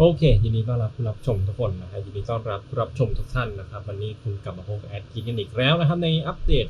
โอเคยินดีต้อนรับผู้รับชมทุกคนนะครับยินดีต้อนรับผู้รับชมทุกท่านนะครับ วันนี้คุณกลับมาพบกับแอดกินกันอีกแล้วนะครับ ในอัปเดต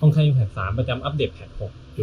ของไทยแพทสามประจำอัปเดตแพท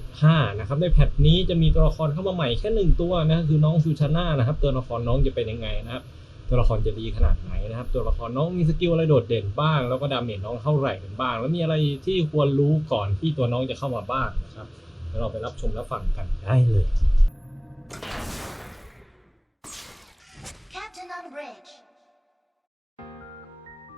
6.5นะครับในแพทนี้จะมีตัวละครเข้ามาใหม่แค่หนึ่งตัวนะคือน้องซูชาน่านะครับ ตัวละครน้องจะเป็นยังไงนะครับ ตัวละครจะดีขนาดไหนนะครับ ตัวละครน้องมีสกิลอะไรโดดเด่นบ้าง แล้วก็ดาเมจน้องเท่าไหร่กันบ้าง แล้วมีอะไรที่ควรรู้ก่อนที่ตัวน้องจะเข้ามาบ้างนะครับเดี๋ยวเราไปรับชมและฟังกันได้เลย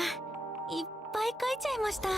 いっぱい書いちゃいました。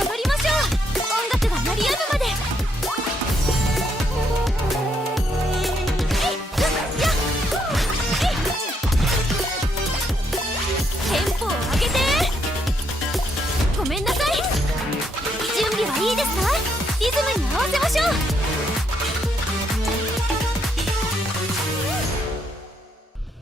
踊りましょう。音楽が鳴り止むまで。テンポを上げて。ごめんなさい。準備はいいですか？リズムに合わせましょう。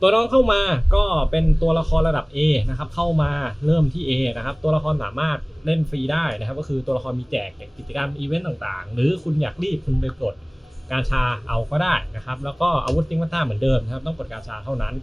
ตัวน้องเข้ามาก็เป็นตัวละครระดับ A นะครับเข้ามาเริ่มที่ A นะครับตัวละครสามารถเล่นฟรีได้นะครับ ก็คือตัวละครมีแจกกิจกรรมอีเวนต์ต่างๆ หรือคุณอยากรีบคุณไปกดการชาเอาก็ได้นะครับ แล้วก็อาวุธติ้งมัตตาเหมือนเดิมนะครับต้องกดการชาเท่านั้น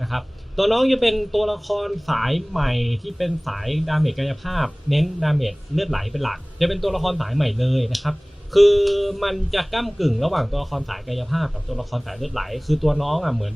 นะครับตัวน้องจะเป็นตัวละครสายใหม่ที่เป็นสายดาเมจกายภาพ เน้นดาเมจเลือดไหลเป็นหลัก จะเป็นตัวละครสายใหม่เลยนะครับ คือมันจะก้ากึ่งระหว่างตัวละครสายกายภาพกับตัวละครสายเลือดไหล คือตัวน้องอะเหมือน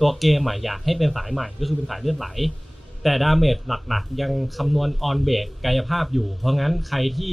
ตัวเกมอะอยากให้เป็นสายใหม่ก็คือเป็นสายเลือดไหล แต่ดาเมจหลักๆ ยังคำนวณออนเบสกายภาพอยู่ เพราะงั้นใครที่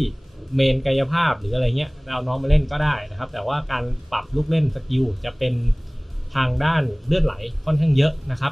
เมนกายภาพหรืออะไรเงี้ยเอาน้องมาเล่นก็ได้นะครับ แต่ว่าการปรับลูกเล่นสกิลจะเป็นทางด้านเลือดไหลค่อนข้างเยอะนะครับ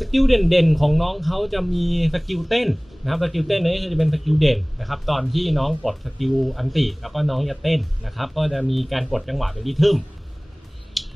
สกิลเด่นๆของน้องเขาจะมีสกิลเต้น นะครับสกิลเต้นนี้จะเป็นสกิลเด่นนะครับตอนที่น้องกดสกิลอันติแล้วก็น้องจะเต้นนะครับก็จะมีการกดจังหวะเป็นริทึม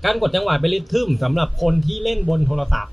การกดจังหวะเป็นริทึมสำหรับคนที่เล่นบนโทรศัพท์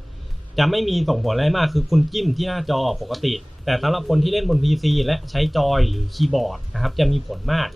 จะไม่มีส่งผลอะไรมากคือคุณจิ้มที่หน้าจอปกติ แต่สำหรับคนที่เล่นบน PC และใช้จอยหรือคีย์บอร์ดนะครับจะมีผลมาก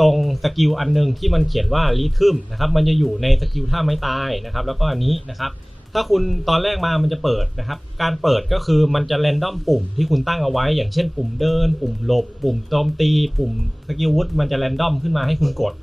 ตรงสกิลอันหนึงที่มันเขียนว่าริทึมนะครับมันจะอยู่ในสกิลท่าไม้ตายนะครับแล้วก็อันนี้นะครับ ถ้าคุณตอนแรกมามันจะเปิดนะครับ การเปิดก็คือมันจะแรนดอมปุ่มที่คุณตั้งเอาไว้ อย่างเช่นปุ่มเดิน ปุ่มหลบ ปุ่มโจมตี ปุ่มสกิลวุฒมันจะแรนดอมขึ้นมาให้คุณกด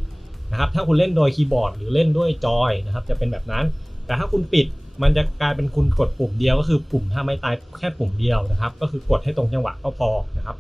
นะครับ ถ้าคุณเล่นโดยคีย์บอร์ดหรือเล่นด้วยจอยนะครับ จะเป็นแบบนั้น แต่ถ้าคุณปิดมันจะกลายเป็นคุณกดปุ่มเดียวก็คือปุ่มห้าไม่ตายแค่ปุ่มเดียวนะครับ ก็คือกดให้ตรงจังหวะก็พอนะครับ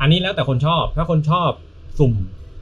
อันนี้แล้วแต่คนชอบ ถ้าคนชอบสุ่ม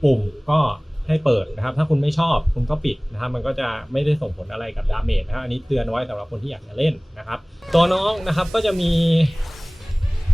ปุ่มก็ ให้เปิดนะครับ ถ้าคุณไม่ชอบคุณก็ปิดนะครับ มันก็จะไม่ได้ส่งผลอะไรกับดาเมจนะครับอันนี้เตือนไว้สำหรับคนที่อยากจะเล่นนะครับ ตัวน้องนะครับก็จะมี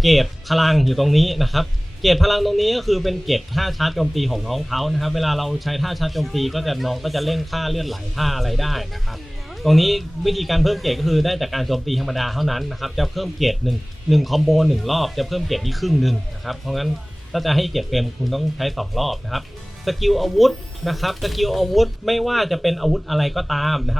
เกรดพลังอยู่ตรงนี้นะครับ เกรดพลังตรงนี้ก็คือเป็นเกรดท่าชาร์จโจมตีของน้องเขานะครับ เวลาเราใช้ท่าชาร์จโจมตีก็จะน้องก็จะเร่งค่าเลือดไหลท่าอะไรได้นะครับตรงนี้วิธีการเพิ่มเกรดก็คือได้จากการโจมตีธรรมดาเท่านั้นนะครับจะเพิ่มเกรดหนึ่งหนึ่งคอมโบหนึ่งรอบจะเพิ่มเกรดนี้ครึ่งหนึ่งนะครับเพราะงั้นถ้าจะให้เกรดเต็มคุณต้องใช้สองรอบนะครับ สกิลอาวุธนะครับสกิลอาวุธไม่ว่าจะเป็นอาวุธอะไรก็ตามนะค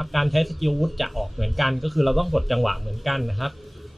รับ การใช้สกิลอาวุธจะออกเหมือนกัน ก็คือเราต้องกดจังหวะเหมือนกันนะครับ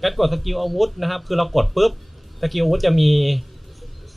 การกดสกิลอาวุธนะครับ คือเรากดปุ๊บสกิลอาวุธจะมี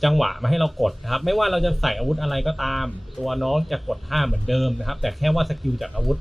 จังหวะมาให้เรากดนะครับ ไม่ว่าเราจะใส่อาวุธอะไรก็ตาม ตัวน้องจะกดท่าเหมือนเดิมนะครับ แต่แค่ว่าสกิลจากอาวุธ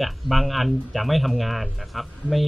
จะบางอันจะไม่ทำงานนะครับ ไม่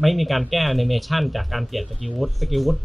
ไม่มีการแก้แอนิเมชันจากการเปลี่ยนสกิลอาวุธสกิลอาวุธ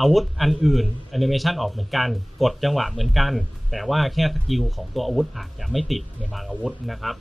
อาวุธอันอื่นแอนิเมชันออกเหมือนกัน กดจังหวะเหมือนกัน แต่ว่าแค่สกิลของตัวอาวุธอาจจะไม่ติดในบางอาวุธนะครับ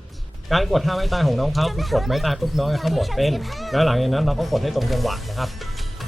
การกดท่าไม้ตายของน้องเขาคือกดไม้ตายปุ๊บน้องเขาหมดเส้น แล้วหลังจากนั้นเราก็กดให้ตรงจังหวะนะครับ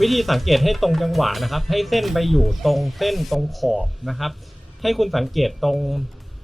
วิธีสังเกตให้ตรงจังหวะนะครับ ให้เส้นไปอยู่ตรงเส้นตรงขอบนะครับ ให้คุณสังเกตตรง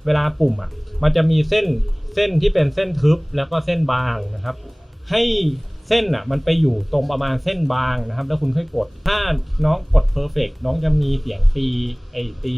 เวลาปุ่มอะมันจะมีเส้นเส้นที่เป็นเส้นทึบแล้วก็เส้นบางนะครับ ให้ เส้นอะมันไปอยู่ตรงประมาณเส้นบางนะครับ แล้วคุณค่อยกด ถ้าน้องกดเพอร์เฟกน้องจะมีเสียงตีไอตี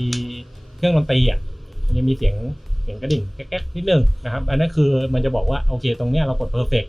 เครื่องดนตรีอะมันจะมีเสียงเสียงกระดิ่งแก๊กๆนิดนึงนะครับ อันนั้นคือมันจะบอกว่าโอเคตรงเนี้ยเรากดเพอร์เฟก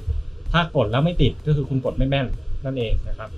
ถ้ากดแล้วไม่ติดก็คือคุณกดไม่แม่นนั่นเองนะครับ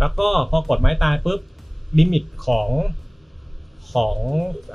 แล้วก็พอกดไม้ตายปุ๊บลิมิตของของ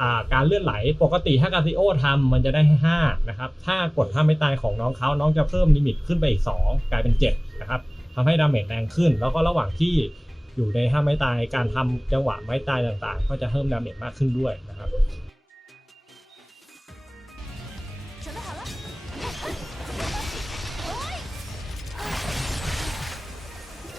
อาการเลื่อนไหลปกติถ้ากาซิโอทำมันจะได้ให้านะครับ ถ้ากดท่าไม่ตายของน้องเขาน้องจะเพิ่มลิมิตขึ้นไปอีก 2 กลายเป็น 7 นะครับทำให้ดาเมจแรงขึ้น แล้วก็ระหว่างที่อยู่ในท่าไม้ตายการทำจังหวะไม้ตายต่างๆ ก็จะเพิ่มดาเมจมากขึ้นด้วยนะครับ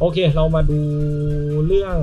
โอเค เรามาดูเรื่อง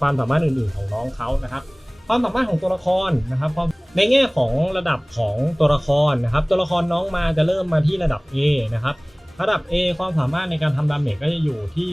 ความสามารถอื่นๆของน้องเขานะครับ ความสามารถของตัวละครนะครับความในแง่ของระดับของตัวละครนะครับ ตัวละครน้องมาจะเริ่มมาที่ระดับ A นะครับ ระดับ A ความสามารถในการทำดาเมจก็จะอยู่ที่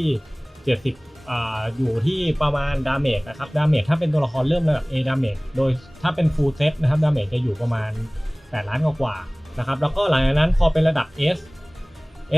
70อ่าอยู่ที่ประมาณดาเมจนะครับ ดาเมจถ้าเป็นตัวละครเริ่มระดับ A ดาเมจโดยถ้าเป็น full set นะครับ ดาเมจจะอยู่ประมาณ8ล้านกว่านะครับ แล้วก็หลังจากนั้นพอเป็นระดับ S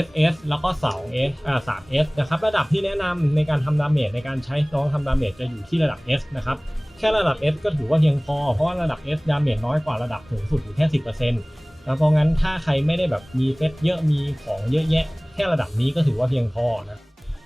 SS แล้วก็ 2S อ่า 3S นะครับระดับที่แนะนำในการทำดาเมจในการใช้น้องทำดาเมจจะอยู่ที่ระดับ S นะครับแค่ระดับ S ก็ถือว่าเพียงพอ เพราะว่าระดับ S ดาเมจน้อยกว่าระดับสูงสุดอยู่แค่ 10%นะเพราะงั้นถ้าใครไม่ได้แบบมีเซตเยอะมีของเยอะแยะ แค่ระดับนี้ก็ถือว่าเพียงพอนะ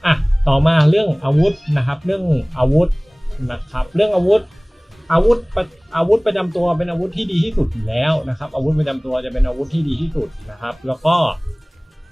อะต่อมาเรื่องอาวุธนะครับเรื่องอาวุธนะครับเรื่องอาวุธอาวุธประอาวุธประจำตัวเป็นอาวุธที่ดีที่สุดอยู่แล้วนะครับอาวุธประจำตัวจะเป็นอาวุธที่ดีที่สุดนะครับ แล้วก็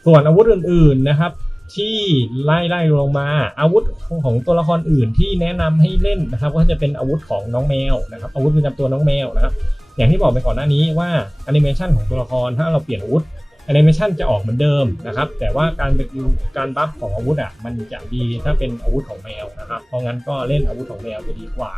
ส่วนอาวุธอื่นๆนะครับ ที่ไล่ไล่ลงมา อาวุธของตัวละครอื่นที่แนะนำให้เล่นนะครับ ก็จะเป็นอาวุธของน้องแมวนะครับ อาวุธประจำตัวน้องแมวนะครับ อย่างที่บอกไปก่อนหน้านี้ว่าแอนิเมชันของตัวละครถ้าเราเปลี่ยนอาวุธแอนิเมชันจะออกเหมือนเดิมนะครับ แต่ว่าการเป็นการบัฟของอาวุธอะมันจะดีถ้าเป็นอาวุธของแมวนะครับ เพราะงั้นก็เล่นอาวุธของแมวจะดีกว่า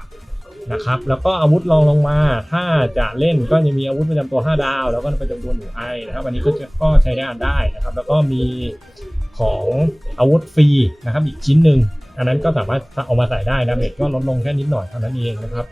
นะครับ แล้วก็อาวุธรองลงมา ถ้าจะเล่นก็จะมีอาวุธประจำตัว 5 ดาว แล้วก็ประจำตัวหนูไอนะครับ อันนี้ก็จะก็ใช้ได้ได้นะครับ แล้วก็มีของอาวุธฟรีนะครับ อีกชิ้นหนึ่งอันนั้นก็สามารถเอามาใส่ได้นะเมจก็ลดลงแค่นิดหน่อยเท่านั้นเองนะครับ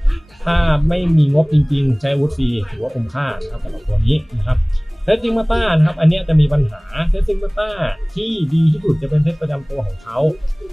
ถ้าไม่มีงบจริง ๆ ใช้อาวุธฟรีถือว่าคุ้มค่านะครับสำหรับตัวนี้นะครับเซตซิงมาต้านะครับ อันนี้จะมีปัญหาเซตซิงมาต้าที่ดีที่สุดจะเป็นเซตประจำตัวของเขา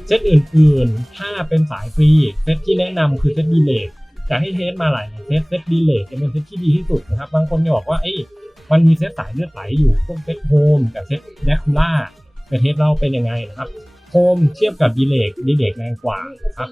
เซตอื่นๆ ถ้าเป็นสายฟรี เซตที่แนะนำคือเซตดีเลย์ จะให้เทสมาหลายเซตเซตดีเลยจะเป็นเซตที่ดีที่สุดนะครับ บางคนจะบอกว่าเอ้ยมันมีเซตสายเลือดไหลอยู่พวกเซตโฮมกับเซตแดคูล่าไปเทสเราเป็นยังไงนะครับโฮมเทียบกับดีเลยดีเลยแรงกว่านะครับ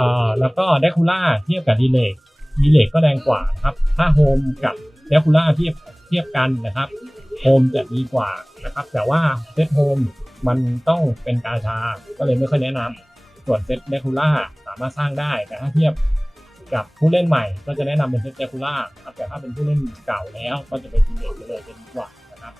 อ่อแล้วก็แดคูล่าเทียบกับดีเลยดีเลยก็แรงกว่านะครับถ้าโฮมกับแดคูล่าเทียบเทียบกันนะครับโฮมจะดีกว่านะครับแต่ว่าเซตโฮมมันต้องเป็นกาชา ก็เลยไม่ค่อยแนะนำส่วนเซตแดคูล่าสามารถสร้างได้แต่ถ้าเทียบ กับผู้เล่นใหม่ ก็จะแนะนำเป็นเซตแจคูล่าครับแต่ถ้าเป็นผู้เล่นเก่าแล้ว ก็จะเป็นทีเด็กไปเลยจะดีกว่านะครับ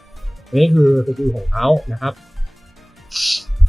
นี่คือสกิลของเขานะครับ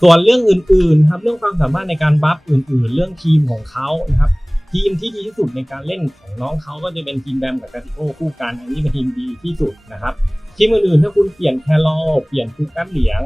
ส่วนเรื่องอื่นๆครับเรื่องความสามารถในการบัฟอื่น ๆ เรื่องทีมของเขานะครับทีมที่ดีที่สุดในการเล่นของน้องเขาก็จะเป็นทีมแบมกับกาติโอคู่กันอันนี้เป็นทีมดีที่สุดนะครับทีมอื่นๆถ้าคุณเปลี่ยนแคลอเปลี่ยนคูกัสเหลียง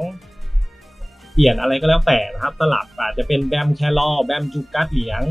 เปลี่ยนอะไรก็แล้วแต่นะครับสลับอาจจะเป็นแบมแคลอแบมจูกัสเหลียง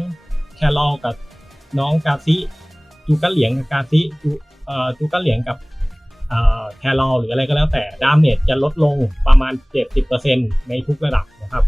แคลอกับ น้องกาซิจูกัสเหลียงกับกาซิจูเอ่อจูกัสเหลียงกับเอ่อแคลอหรืออะไรก็แล้วแต่ดาเมจจะลดลงประมาณ 70%ในทุกระดับนะครับ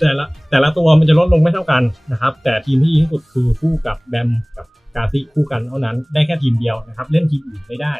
แต่ละแต่ละตัวมันจะลดลงไม่เท่ากันนะครับ แต่ทีมที่ดีที่สุดคือคู่กับแบมกับกาซิคู่กันเท่านั้นได้แค่ทีมเดียวนะครับ เล่นทีมอื่นไม่ได้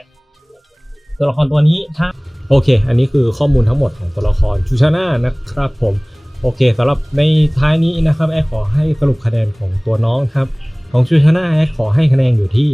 ตัวละครตัวนี้ถ้าโอเค อันนี้คือข้อมูลทั้งหมดของตัวละครชูชาน่านะครับผม โอเคสำหรับในท้ายนี้นะครับแอขอให้สรุปคะแนนของตัวน้องครับ ของชูชน่าแอดขอให้คะแนนอยู่ที่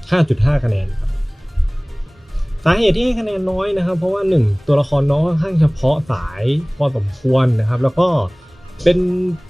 5.5 คะแนนครับสาเหตุที่ให้คะแนนน้อยนะครับ เพราะว่า 1 ตัวละครน้องค่อนข้างเฉพาะสายพอสมควรนะครับ แล้วก็เป็น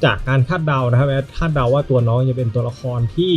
จากการคาดเดานะครับแอดคาดเดาว่าตัวน้องจะเป็นตัวละครที่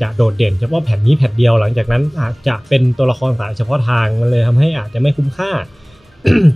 จะโดดเด่นเฉพาะแผ่นนี้แผ่นเดียวหลังจากนั้นอาจจะเป็นตัวละครสายเฉพาะทางมันเลยทำให้อาจจะไม่คุ้มค่า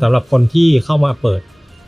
สำหรับคนที่เข้ามาเปิด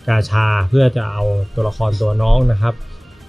กาชาเพื่อจะเอาตัวละครตัวน้องนะครับ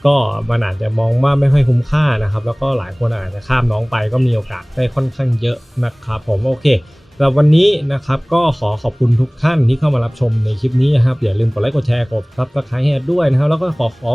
ก็มันอาจจะมองว่าไม่ค่อยคุ้มค่านะครับ แล้วก็หลายคนอาจจะข้ามน้องไปก็มีโอกาสได้ค่อนข้างเยอะนะครับผมโอเคสำหรับวันนี้นะครับก็ขอขอบคุณทุกท่านที่เข้ามารับชมในคลิปนี้นะครับ อย่าลืมกดไลค์กดแชร์กดซับสไครต์ให้ด้วยนะครับ แล้วก็ขอขอ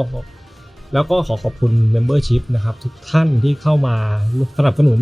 แล้วก็ขอขอบคุณ Membership นะครับทุกท่านที่เข้ามาสนับสนุน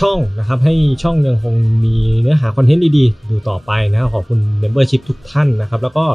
ช่องนะครับให้ช่องยังคงมีเนื้อหาคอนเทนต์ดีๆ อยู่ต่อไปนะขอบคุณ Membership ทุกท่านนะครับแล้วก็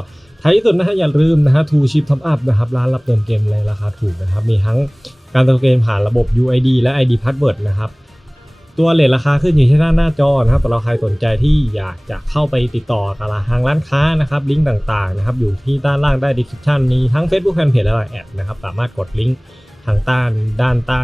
ท้ายที่สุดนะฮะอย่าลืมนะฮะ Two Chip Top Up นะครับร้านรับเติมเกมในราคาถูกนะครับมีทั้งการเติมเกมผ่านระบบ UID และ ID Password นะครับตัวเลทราคาขึ้นอยู่ที่ด้าหน้าจอนะครับสำหรับใครสนใจที่อยากจะเข้าไปติดต่อกับทางร้านค้านะครับลิงก์ต่างๆนะครับอยู่ที่ด้านล่างได้ description มีทั้ง Facebook Fanpage และ Line แอดนะครับสามารถกดลิงก์ทางใต้ด้านใต้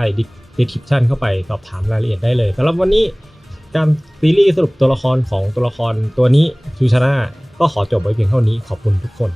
description เข้าไปสอบถามรายละเอียดได้เลยสำหรับวันนี้การซีรีส์สรุปตัวละครของตัวละครตัวนี้ชูชนาก็ขอจบไว้เพียงเท่านี้ขอบคุณทุกคน